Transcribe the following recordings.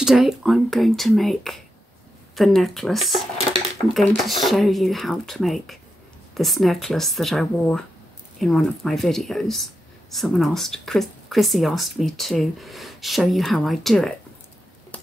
Today I'm going to make the necklace. I'm going to show you how to make this necklace that I wore in one of my videos. Someone asked, Chris, Krissy asked me to show you how I do it.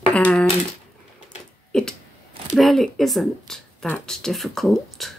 And it really isn't that difficult.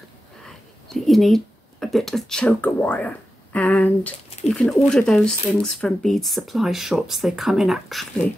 You need a bit of choker wire and you can order those things from bead supply shops. They come in actually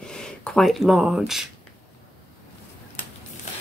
quite large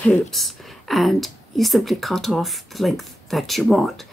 hoops and you simply cut off the length that you want.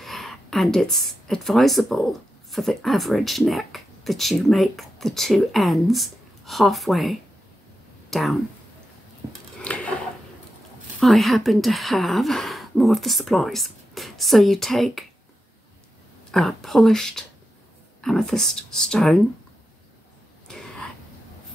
And it's advisable for the average neck that you make the two ends halfway down. I happen to have more of the supplies. So you take a polished amethyst stone.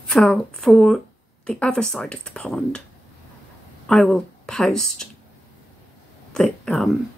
For, for the other side of the pond, I will post the um,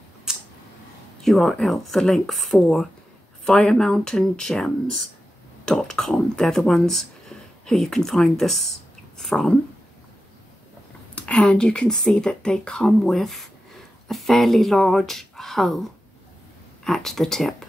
URL, the link for firemountaingems.com. They're the ones who you can find this from. And you can see that they come with a fairly large hole at the tip.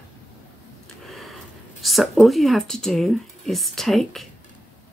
So all you have to do is take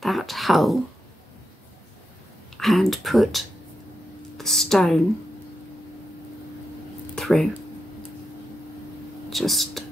that hole and put the stone through. Just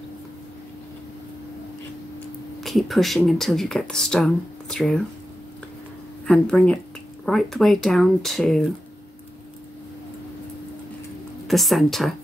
keep pushing until you get the stone through and bring it right the way down to the center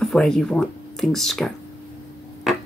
of where you want things to go.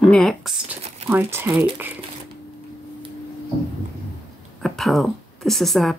Next, I take a pearl. This is a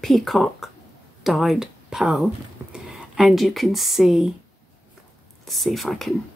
peacock dyed pearl, and you can see, let's see if I can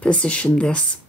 position this.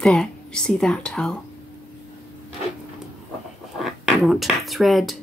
There, you see that pearl? You want to thread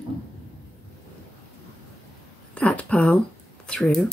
that pearl through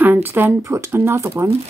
and then put another one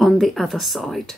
on the other side.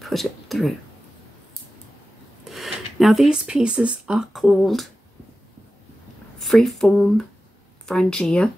Put it through. Now these pieces are called freeform frangia,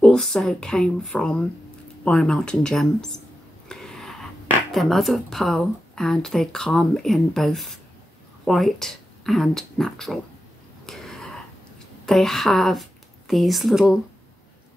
also came from Fire Mountain Gems. They're mother of pearl and they come in both white and natural. They have these little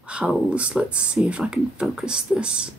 holes. Let's see if I can focus this.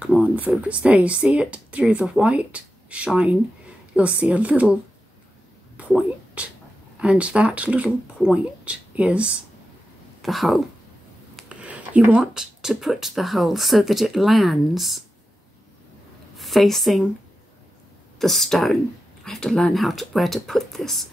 Come on, focus. There, you see it through the white shine. You'll see a little point, and that little point is the hole. You want to put the hole so that it lands facing the stone. I have to learn how to, where to put this.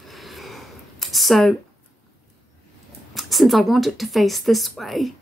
So since I want it to face this way,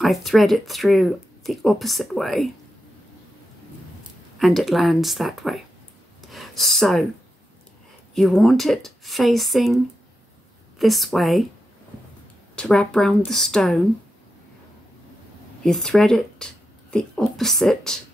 I thread it through the opposite way and it lands that way. So you want it facing this way to wrap around the stone. You thread it the opposite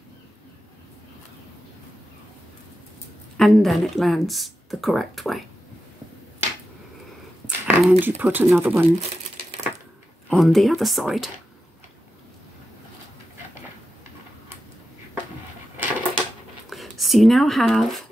and then it lands the correct way and you put another one on the other side. So you now have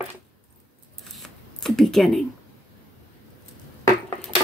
the beginning.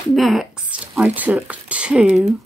Next, I took two,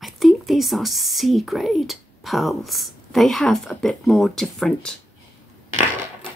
I think these are C grade pearls. They have a bit more different,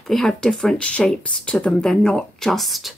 they have different shapes to them. They're not just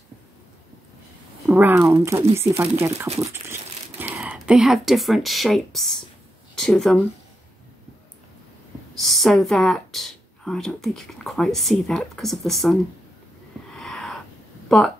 round. Let me see if I can get a couple of... They have different shapes to them so that... I don't think you can quite see that because of the sun. But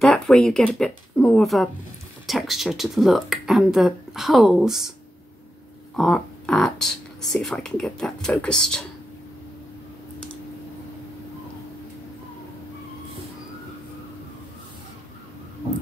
that way you get a bit more of a texture to the look. And the holes are at... See if I can get that focused.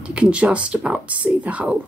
You can just about see the hole.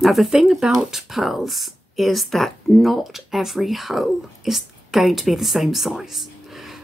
Now the thing about pearls is that not every hole is going to be the same size.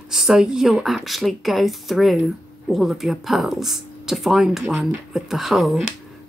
So you'll actually go through all of your pearls to find one with the hole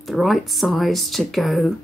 the right size to go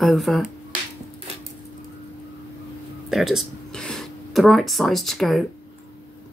over there it is the right size to go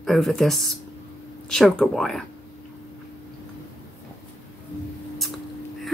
over this choker wire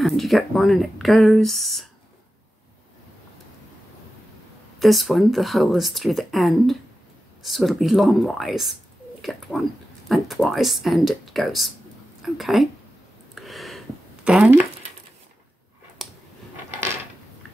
and you get one and it goes. This one the hole is through the end so it'll be longwise you get one lengthwise and it goes. Okay. Then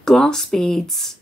glass beads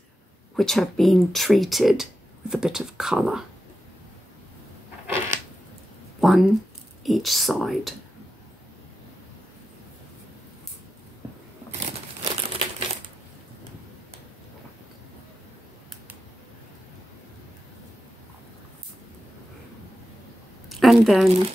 which have been treated with a bit of colour. One each side and then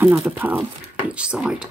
another pearl each side.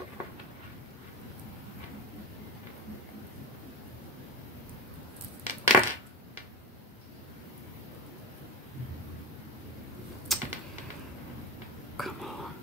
Come on.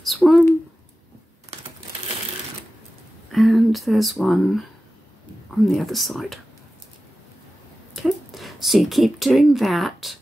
This one and there's one on the other side. Okay, so you keep doing that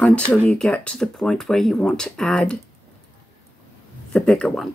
until you get to the point where you want to add the bigger one.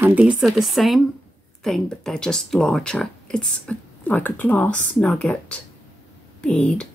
And these are the same thing, but they're just larger. It's a, like a glass nugget bead.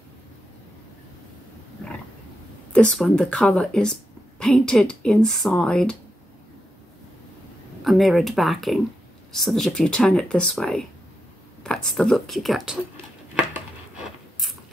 This one, the colour is painted inside a mirrored backing so that if you turn it this way, that's the look you get.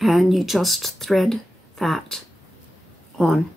And you just thread that on.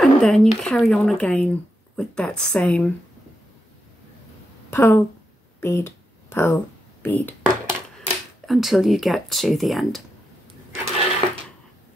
And then you carry on again with that same pearl, bead, pearl, bead until you get to the end.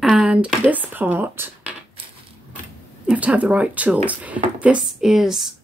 And this part have to have the right tools. This is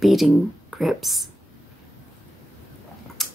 beading grips.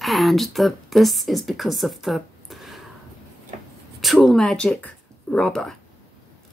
And the this is because of the Tool Magic rubber.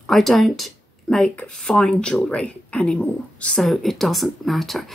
I don't make fine jewellery anymore, so it doesn't matter.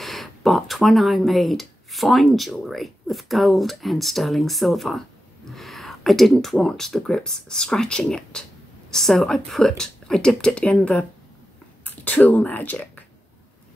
But when I made fine jewellery with gold and sterling silver, I didn't want the grips scratching it. So I put I dipped it in the Tool Magic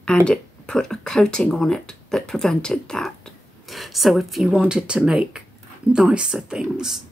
and it put a coating on it that prevented that. So if you wanted to make nicer things,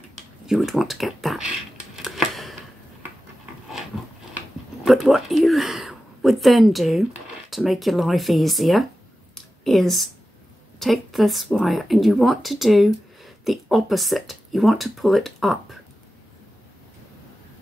you would want to get that. But what you would then do to make your life easier is take this wire and you want to do the opposite. You want to pull it up.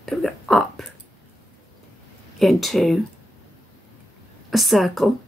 There we go, Up into a circle.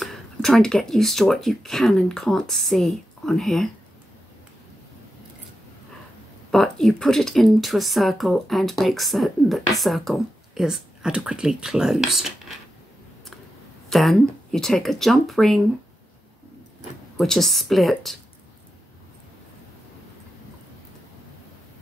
I'm trying to get used to what you can and can't see on here. But you put it into a circle and make certain that the circle is adequately closed. Then you take a jump ring, which is split,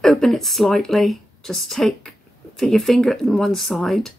open it slightly, just take your finger on one side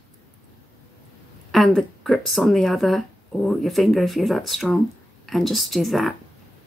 and the grips on the other, or your finger if you're that strong, and just do that.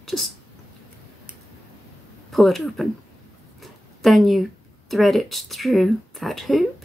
Just pull it open. Then you thread it through that hoop,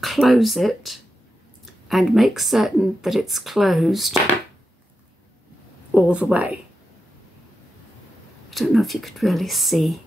close it, and make certain that it's closed all the way. I don't know if you could really see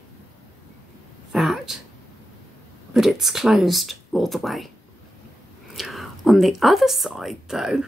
that, but it's closed all the way. On the other side though,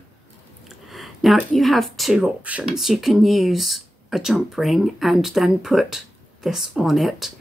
now you have two options. You can use a jump ring and then put this on it,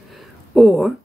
or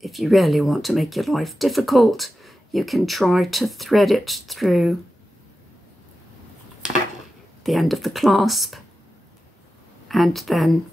if you really want to make your life difficult, you can try to thread it through the end of the clasp and then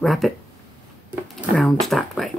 wrap it round that way.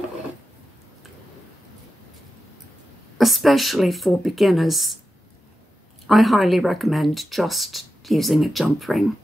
Especially for beginners, I highly recommend just using a jump ring.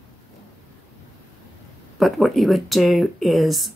But what you would do is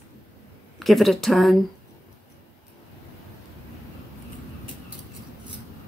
give it a turn,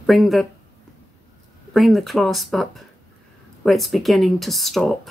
bring the bring the clasp up where it's beginning to stop.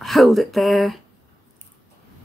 Hold it there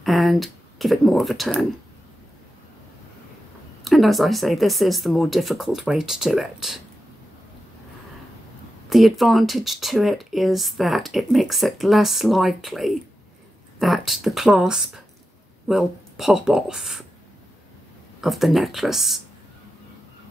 and give it more of a turn. And as I say, this is the more difficult way to do it. The advantage to it is that it makes it less likely that the clasp will pop off of the necklace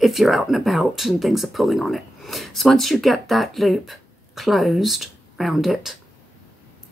if you're out and about and things are pulling on it. So once you get that loop closed around it,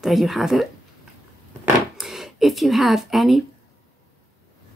there you have it. If you have any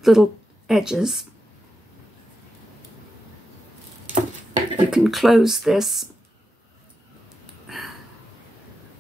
little edges, you can close this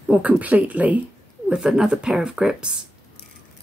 more completely with another pair of grips.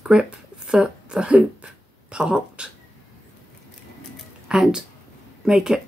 Grip the, the hoop part and make it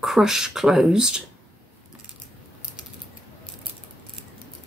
crush closed.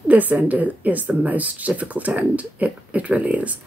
This end is the most difficult end. It, it really is.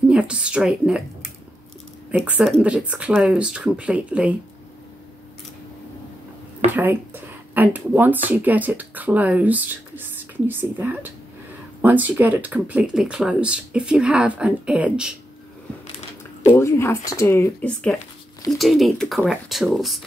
And you have to straighten it. Make certain that it's closed completely. Okay. And once you get it closed, can you see that? Once you get it completely closed, if you have an edge, all you have to do is get you do need the correct tools.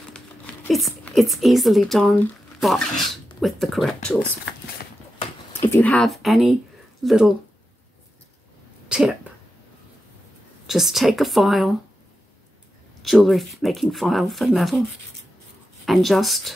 It's, it's easily done, but with the correct tools. If you have any little tip, just take a file, jewellery making file for metal, and just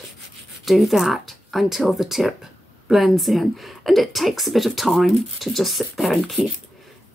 do that until the tip blends in. And it takes a bit of time to just sit there and keep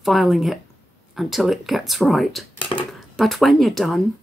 filing it until it gets right. But when you're done,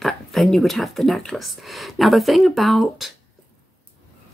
that, then you would have the necklace. Now the thing about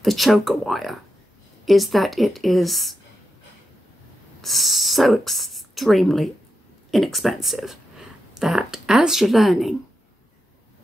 the choker wire is that it is so extremely inexpensive that as you're learning,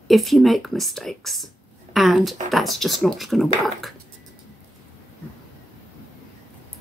if you make mistakes, and that's just not going to work,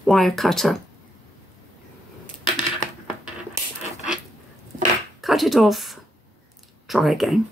wire cutter, cut it off, try again.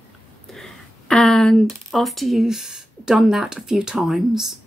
And after you've done that a few times,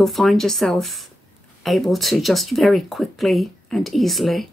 you'll find yourself able to just very quickly and easily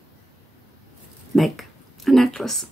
make a necklace.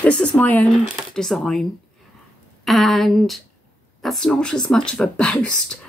This is my own design and that's not as much of a boast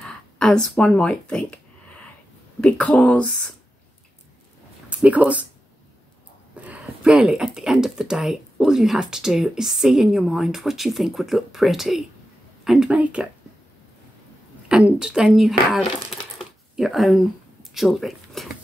as one might think because because really at the end of the day all you have to do is see in your mind what you think would look pretty and make it. And then you have your own jewellery.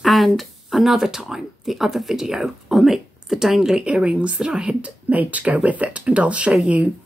And another time, the other video, I'll make the dangly earrings that I had made to go with it. And I'll show you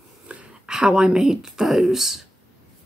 how I made those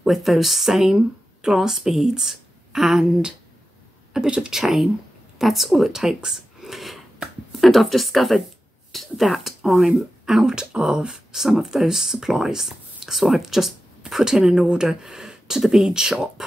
with those same glass beads and a bit of chain. That's all it takes. And I've discovered that I'm out of some of those supplies. So I've just put in an order to the bead shop.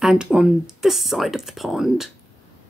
And on this side of the pond,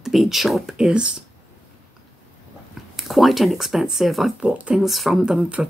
the bead shop is quite inexpensive. I've bought things from them for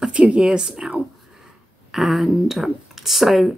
a few years now. And um, so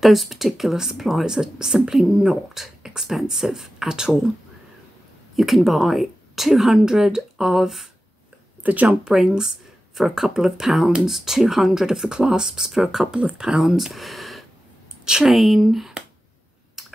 those particular supplies are simply not expensive at all. You can buy 200 of the jump rings for a couple of pounds, 200 of the clasps for a couple of pounds, chain,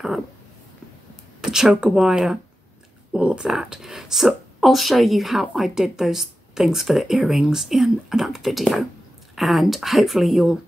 uh, the choker wire, all of that. So I'll show you how I did those things for the earrings in another video and hopefully you'll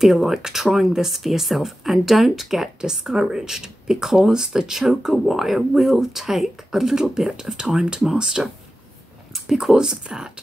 feel like trying this for yourself and don't get discouraged because the choker wire will take a little bit of time to master. because of that.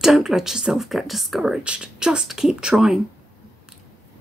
Don't let yourself get discouraged. Just keep trying.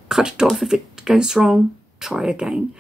Cut it off if it goes wrong, try again.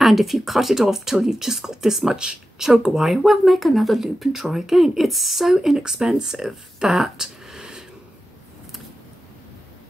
And if you cut it off till you've just got this much choker wire, well, make another loop and try again. It's so inexpensive that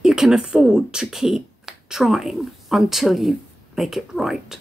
you can afford to keep trying until you make it right.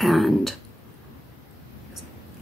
And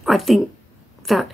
I think that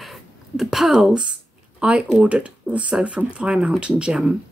the pearls I ordered also from Fire Mountain Gem.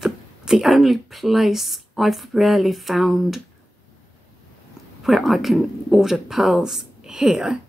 The, the only place I've rarely found where I can order pearls here,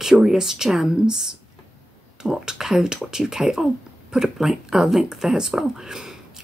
curiousgems.co.uk. I'll put a, blank, a link there as well.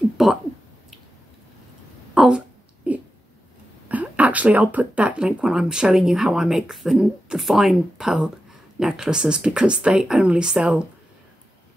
But I'll actually I'll put that link when I'm showing you how I make the, the fine pearl necklaces because they only sell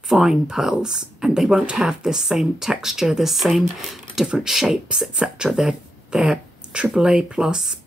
fine pearls and they won't have this same texture, this same different shapes, etc. They're, they're AAA plus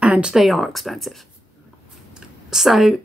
and they are expensive. So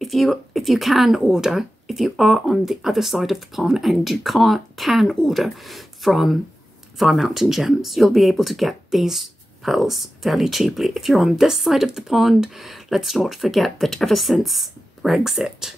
if you if you can order, if you are on the other side of the pond and you can't can order from Fire Mountain Gems, you'll be able to get these pearls fairly cheaply. If you're on this side of the pond, let's not forget that ever since Brexit,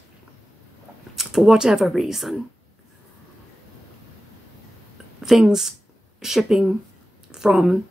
for whatever reason, things shipping from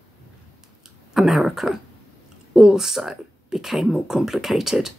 America also became more complicated.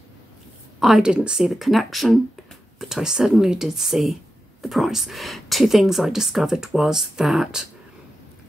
I didn't see the connection, but I certainly did see the price. Two things I discovered was that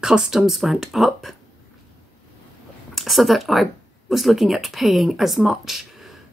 customs went up so that I was looking at paying as much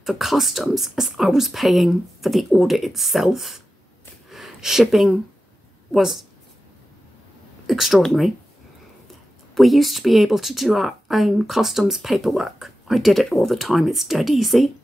for customs as I was paying for the order itself. Shipping was extraordinary. We used to be able to do our own customs paperwork. I did it all the time, it's dead easy.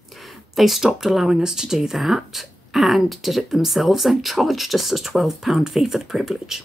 They stopped allowing us to do that and did it themselves and charged us a £12 fee for the privilege.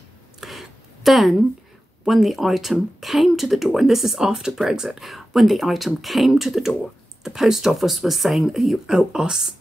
Then when the item came to the door, and this is after Brexit, when the item came to the door, the post office was saying, You owe us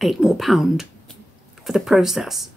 eight more pound for the process.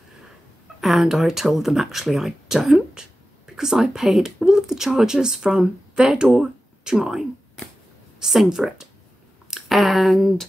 And I told them, Actually, I don't, because I paid all of the charges from their door to mine. Sing for it. And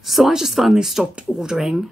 so I just finally stopped ordering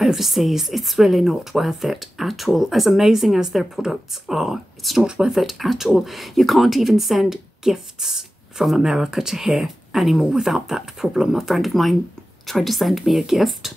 overseas, it's really not worth it at all. As amazing as their products are, it's not worth it at all. You can't even send gifts from America to here anymore without that problem. A friend of mine tried to send me a gift,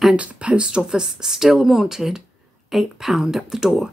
and the post office still wanted £8 at the door.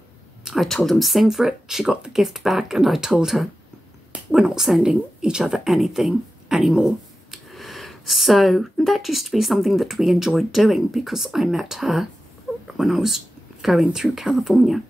I told him sing for it. She got the gift back, and I told her we're not sending each other anything anymore. So that used to be something that we enjoyed doing because I met her when I was going through California.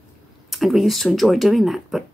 And we used to enjoy doing that. But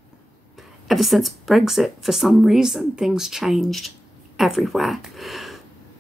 ever since Brexit, for some reason, things changed everywhere.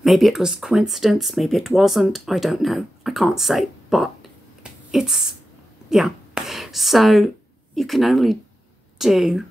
Maybe it was coincidence, maybe it wasn't, I don't know. I can't say, but it's, yeah. So you can only do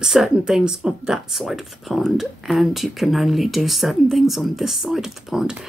certain things on that side of the pond and you can only do certain things on this side of the pond.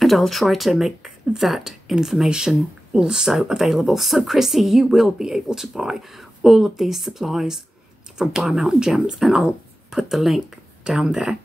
And I'll try to make that information also available. So Krissy, you will be able to buy all of these supplies from Fire Mountain Gems and I'll put the link down there.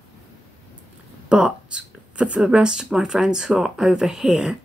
But for the rest of my friends who are over here,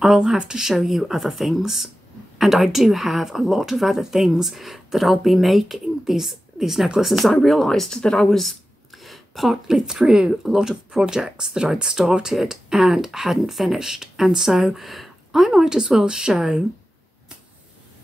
I'll have to show you other things and I do have a lot of other things that I'll be making, these, these necklaces. I realised that I was partly through a lot of projects that I'd started and hadn't finished. And so I might as well show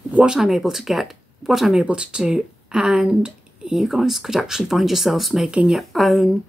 what I'm able to get, what I'm able to do, and you guys could actually find yourselves making your own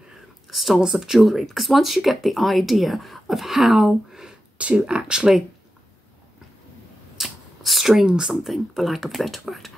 styles of jewellery. Because once you get the idea of how to actually string something, for lack of a better word,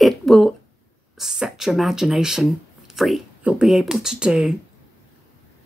it will set your imagination free. You'll be able to do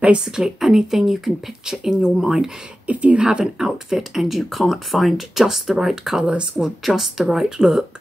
basically anything you can picture in your mind. If you have an outfit and you can't find just the right colours or just the right look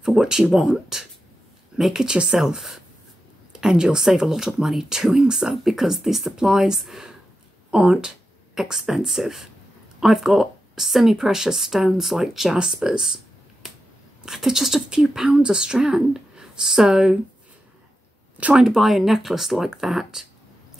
for what you want, make it yourself and you'll save a lot of money doing so because the supplies aren't expensive. I've got semi-precious stones like jaspers. They're just a few pounds a strand. So trying to buy a necklace like that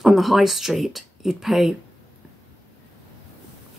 on the high street, you'd pay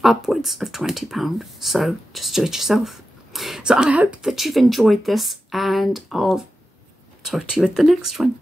upwards of £20. So just do it yourself. So I hope that you've enjoyed this and I'll talk to you at the next one.